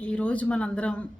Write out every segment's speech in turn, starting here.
ఈరోజు మనందరం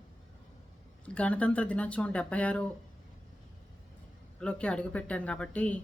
గణతంత్ర దినోత్సవం డెబ్బై ఆరులోకి అడుగుపెట్టాం కాబట్టి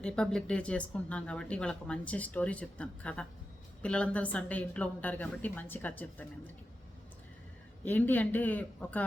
రిపబ్లిక్ డే చేసుకుంటున్నాం కాబట్టి వాళ్ళకు మంచి స్టోరీ చెప్తాను కథ. పిల్లలందరూ సండే ఇంట్లో ఉంటారు కాబట్టి మంచి కథ చెప్తాను అందరికీ. ఏంటి అంటే ఒక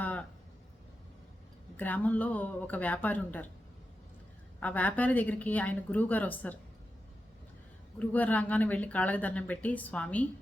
గ్రామంలో ఒక వ్యాపారి ఉంటారు. ఆ వ్యాపారి దగ్గరికి ఆయన గురువుగారు వస్తారు. గురువుగారు రాగానే వెళ్ళి కాళ్ళకి దండం పెట్టి స్వామి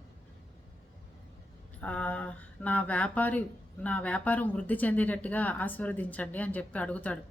నా వ్యాపారి నా వ్యాపారం వృద్ధి చెందేటట్టుగా ఆశీర్వదించండి అని చెప్పి అడుగుతాడు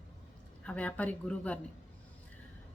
ఆ వ్యాపారి గురువు గారిని.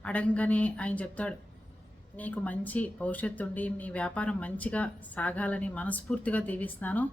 అడగగానే ఆయన చెప్తాడు నీకు మంచి భవిష్యత్తు ఉండి నీ వ్యాపారం మంచిగా సాగాలని మనస్ఫూర్తిగా దీవిస్తున్నాను.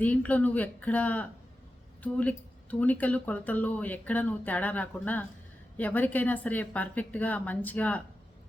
దీంట్లో నువ్వు ఎక్కడ తూలి తూనికలు కొలతల్లో ఎక్కడ నువ్వు తేడా రాకుండా ఎవరికైనా సరే పర్ఫెక్ట్గా మంచిగా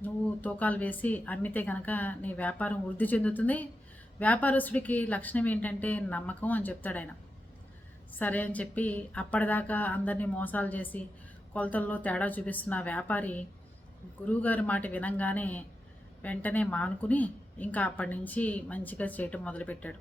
నువ్వు తూకాలు వేసి అమ్మితే కనుక నీ వ్యాపారం వృద్ధి చెందుతుంది. వ్యాపారస్తుడికి లక్షణం ఏంటంటే నమ్మకం అని చెప్తాడు ఆయన. సరే అని చెప్పి అప్పటిదాకా అందరినీ మోసాలు చేసి కొలతల్లో తేడా చూపిస్తున్న వ్యాపారి గురువుగారి మాట వినంగానే వెంటనే మానుకుని ఇంకా అప్పటి నుంచి మంచిగా చేయటం మొదలుపెట్టాడు.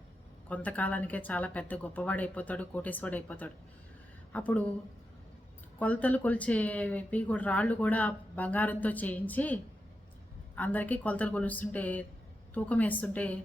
కొంతకాలానికే చాలా పెద్ద గొప్పవాడైపోతాడు కోటేశ్వరుడైపోతాడు. అప్పుడు కొలతలు కొలిచేవి కూడా రాళ్ళు కూడా బంగారంతో చేయించి అందరికీ కొలతలు కొలుస్తుంటే తూకం వేస్తుంటే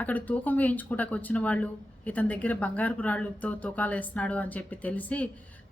అక్కడ తూకం వేయించుకోవటానికి వచ్చిన వాళ్ళు ఇతని దగ్గర బంగారపు రాళ్ళతో తూకాలు వేస్తున్నాడు అని చెప్పి తెలిసి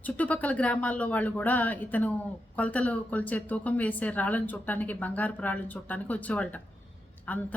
చుట్టుపక్కల గ్రామాల్లో వాళ్ళు కూడా ఇతను కొలతలు కొలిచే తూకం వేసే రాళ్ళను చుట్టానికి బంగారపు రాళ్ళను చుట్టానికి వచ్చేవాళ్ళట. అంత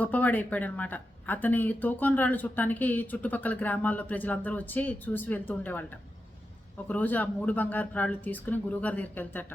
గొప్పవాడైపోయాడు అనమాట అతని తూకం రాళ్ళు చుట్టానికి చుట్టుపక్కల గ్రామాల్లో ప్రజలందరూ వచ్చి చూసి వెళ్తూ ఉండేవాళ్ళట. ఒకరోజు ఆ మూడు బంగారు రాళ్ళు తీసుకుని గురువుగారి దగ్గరికి వెళ్తాట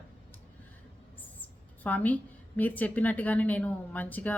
స్వామి మీరు చెప్పినట్టుగానే నేను మంచిగా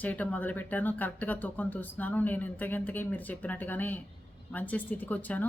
చేయటం మొదలుపెట్టాను. కరెక్ట్గా తూకం చూస్తున్నాను నేను ఇంతకింతకి మీరు చెప్పినట్టుగానే మంచి స్థితికి వచ్చాను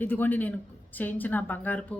ఇదిగోండి నేను చేయించిన బంగారపు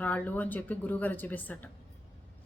రాళ్ళు అని చెప్పి గురువుగారు చూపిస్తట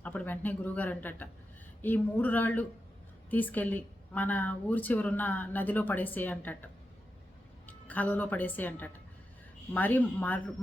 అప్పుడు వెంటనే గురువుగారు అంటట ఈ మూడు రాళ్ళు తీసుకెళ్ళి మన ఊరి చివరున్న నదిలో పడేసే అంటట కాలువలో పడేసే అంటట మరి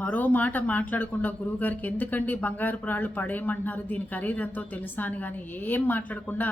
మరో మాట మాట్లాడకుండా గురువుగారికి ఎందుకండి బంగారపు రాళ్ళు పడేయమంటున్నారు? దీని ఖరీదు ఎంతో తెలుసా అని కానీ ఏం మాట్లాడకుండా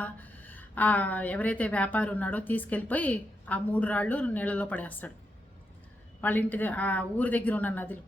ఎవరైతే వ్యాపారి ఉన్నాడో తీసుకెళ్ళిపోయి ఆ మూడు రాళ్ళు నీళ్ళలో పడేస్తాడు. వాళ్ళ ఇంటి ఆ ఊరి దగ్గర ఉన్న నదిలో.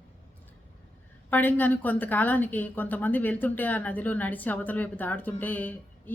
పడంగానే కొంతకాలానికి కొంతమంది వెళ్తుంటే ఆ నదిలో నడిచి అవతల వైపు దాడుతుంటే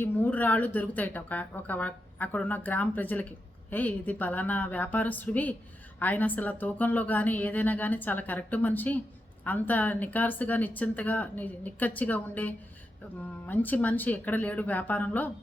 ఈ మూడు రాళ్ళు దొరుకుతాయట ఒక ఒక అక్కడున్న అక్కడ ఉన్న గ్రామ ప్రజలకి. ఏ ఇది పలానా వ్యాపారస్తుడివి. ఆయన అసలు తూకంలో కానీ ఏదైనా కానీ చాలా కరెక్ట్ మనిషి. అంత నికార్సుగా నిశ్చింతగా ని- నిక్కచ్చిగా ఉండే మంచి మనిషి ఎక్కడ లేడు వ్యాపారంలో.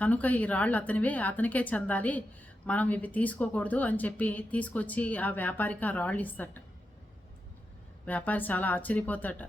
కనుక ఈ రాళ్ళు అతనివే అతనికే చెందాలి. మనం ఇవి తీసుకోకూడదు అని చెప్పి తీసుకొచ్చి ఆ వ్యాపారికి ఆ రాళ్ళు ఇస్తాట. వ్యాపారి చాలా ఆశ్చర్యపోతాట.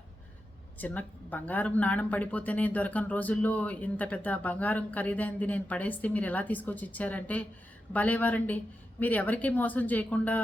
చిన్న బంగారం నాణం పడిపోతేనే దొరకని రోజుల్లో ఇంత పెద్ద బంగారం ఖరీదైంది నేను పడేస్తే మీరు ఎలా తీసుకొచ్చి ఇచ్చారంటే భలేవారండి. మీరు ఎవరికి మోసం చేయకుండా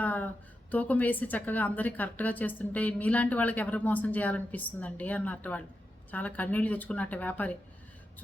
తూకం వేసి చక్కగా అందరికి కరెక్ట్గా చేస్తుంటే మీలాంటి వాళ్ళకి ఎవరు మోసం చేయాలనిపిస్తుందండి అన్నట్టు వాళ్ళు. చాలా కన్నీళ్ళు తెచ్చుకున్నట్టు వ్యాపారి.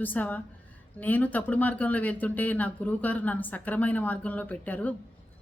చూసావా? నేను తప్పుడు మార్గంలో వెళ్తుంటే నా గురువుగారు నన్ను సక్రమైన మార్గంలో పెట్టారు.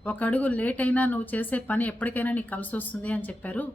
ఒక అడుగు లేట్ అయినా నువ్వు చేసే పని ఎప్పటికైనా నీకు కలిసి వస్తుంది అని చెప్పారు.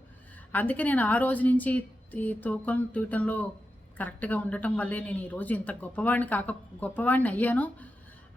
అందుకే నేను ఆ రోజు నుంచి ఈ తూకం తీయటంలో కరెక్ట్గా ఉండటం వల్లే నేను ఈరోజు ఇంత గొప్పవాడిని కాక గొప్పవాడిని అయ్యాను.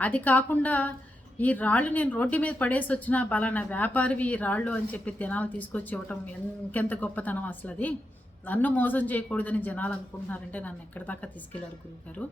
అది కాకుండా ఈ రాళ్ళు నేను రోడ్డు మీద పడేసి వచ్చిన బలానా వ్యాపారివి ఈ రాళ్ళు అని చెప్పి జనాలు తీసుకొచ్చి ఇవ్వటం ఇంకెంత గొప్పతనం అసలు అది నన్ను మోసం చేయకూడదని జనాలు అనుకుంటున్నారంటే నన్ను ఎక్కడి దాకా తీసుకెళ్ళారు గురువుగారు?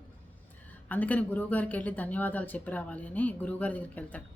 అందుకని గురువుగారికి వెళ్ళి ధన్యవాదాలు చెప్పి రావాలి అని గురువుగారి దగ్గరికి వెళ్తాడు.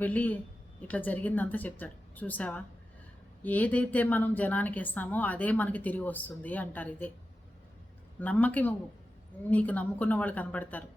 వెళ్ళి ఇట్లా జరిగిందంతా చెప్తాడు. చూసావా? ఏదైతే మనం జనానికి ఇస్తామో అదే మనకి తిరిగి వస్తుంది అంటారు ఇదే. నమ్మకం ఇవ్వు. నీకు నమ్ముకున్న వాళ్ళు కనబడతారు.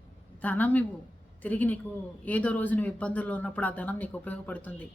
ధనం ఇవ్వు. తిరిగి నీకు ఏదో రోజు నువ్వు ఇబ్బందుల్లో ఉన్నప్పుడు ఆ ధనం నీకు ఉపయోగపడుతుంది.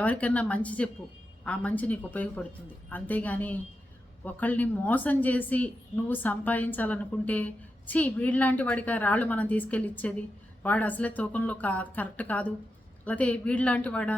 ఎవరికన్నా మంచి చెప్పు ఆ మంచి నీకు ఉపయోగపడుతుంది. అంతేగాని ఒకళ్ళని మోసం చేసి నువ్వు సంపాదించాలనుకుంటే చీ వీళ్ళలాంటి వాడికి ఆ రాళ్ళు మనం తీసుకెళ్ళి ఇచ్చేది వాడు అసలే తూకంలో కా కరెక్ట్ కాదు. లేకపోతే వీళ్ళలాంటి వాడ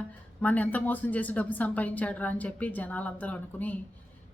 మన ఎంత మోసం చేసి డబ్బు సంపాదించాడు రా అని చెప్పి జనాలందరూ అనుకుని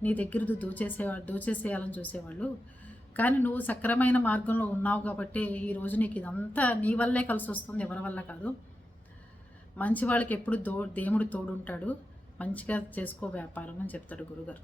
నీ దగ్గర దోచేసే దోచేసేయాలని చూసేవాళ్ళు కానీ నువ్వు సక్రమైన మార్గంలో ఉన్నావు కాబట్టి ఈరోజు నీకు ఇదంతా నీ వల్లే కలిసి వస్తుంది ఎవరి వల్ల కాదు. మంచి వాళ్ళకి ఎప్పుడు దో దేవుడు తోడుంటాడు. మంచిగా చేసుకో వ్యాపారం అని చెప్తాడు గురుగారు.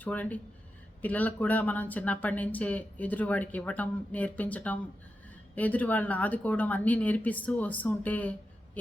చూడండి పిల్లలకు కూడా మనం చిన్నప్పటి నుంచే ఎదురువాడికి ఇవ్వటం నేర్పించటం ఎదురు వాళ్ళని ఆదుకోవడం అన్నీ నేర్పిస్తూ వస్తుంటే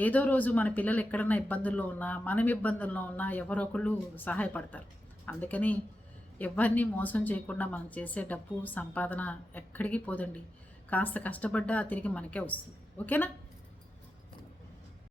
ఏదో రోజు మన పిల్లలు ఎక్కడన్నా ఇబ్బందుల్లో ఉన్నా మనం ఇబ్బందుల్లో ఉన్నా ఎవరో ఒకళ్ళు సహాయపడతారు. అందుకని ఎవరిని మోసం చేయకుండా మనం చేసే డబ్బు సంపాదన ఎక్కడికి పోదండి. కాస్త కష్టపడ్డా తిరిగి మనకే వస్తుంది. ఓకేనా?